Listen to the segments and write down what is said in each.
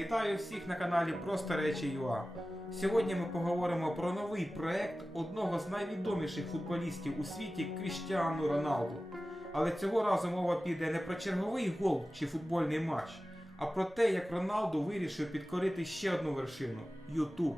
Вітаю всіх на каналі Просто Речі ЮА. Сьогодні ми поговоримо про новий проект одного з найвідоміших футболістів у світі Кріштіану Роналду. Але цього разу мова піде не про черговий гол чи футбольний матч, а про те, як Роналду вирішив підкорити ще одну вершину YouTube.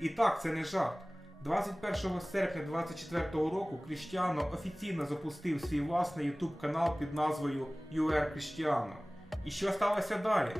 І так, це не жарт. 21 серпня 2024 року Кріштіано офіційно запустив свій власний YouTube канал під назвою UR Кріштіано. І що сталося далі?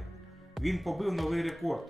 Він побив новий рекорд.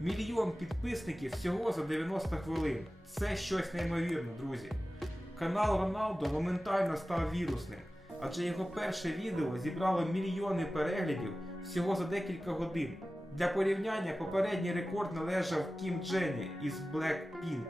Мільйон підписників всього за 90 хвилин. Це щось неймовірне, друзі. Канал Роналдо моментально став вірусним, адже його перше відео зібрало мільйони переглядів всього за декілька годин. Для порівняння попередній рекорд належав Кім Дженні із Blackpink,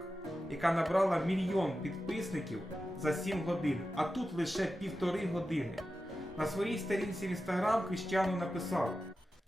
яка набрала мільйон підписників за 7 годин, а тут лише півтори години. На своїй сторінці в інстаграм Кріштіану написав: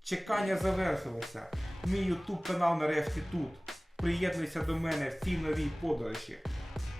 Чекання завершилося. Мій ютуб канал нарешті тут. Приєднуйся до мене в цій новій подорожі.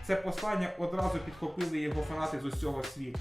Це послання одразу підхопили його фанати з усього світу.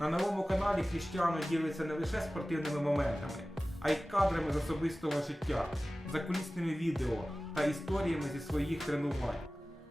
На новому каналі Кріштіану ділиться не лише спортивними моментами, а й кадрами з особистого життя, закулісними відео та історіями зі своїх тренувань.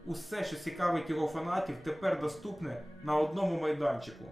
Усе, що цікавить його фанатів, тепер доступне на одному майданчику.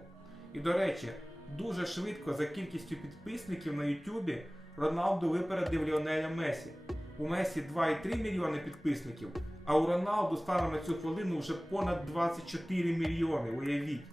І до речі, дуже швидко за кількістю підписників на Ютубі Роналду випередив Ліонеля Месі. У Месі 2,3 мільйони підписників, а у Роналду станом на цю хвилину вже понад 24 мільйони. Уявіть.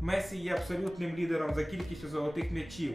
Месі є абсолютним лідером за кількістю золотих м'ячів.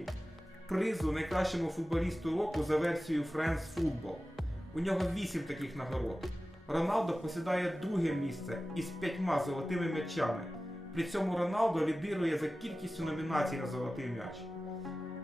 Призу найкращому футболісту року за версією France Football. У нього 8 таких нагород. Роналдо посідає друге місце із п'ятьма золотими м'ячами. При цьому Роналдо лідирує за кількістю номінацій на золотий м'яч.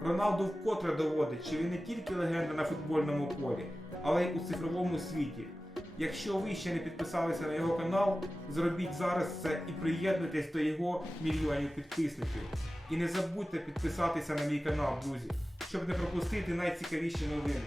Роналду вкотре доводить, що він не тільки легенда на футбольному полі, але й у цифровому світі. Якщо ви ще не підписалися на його канал, зробіть зараз це і приєднуйтесь до його мільйонів підписників. І не забудьте підписатися на мій канал, друзі, щоб не пропустити найцікавіші новини.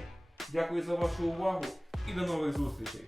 Дякую за вашу увагу і до нових зустрічей!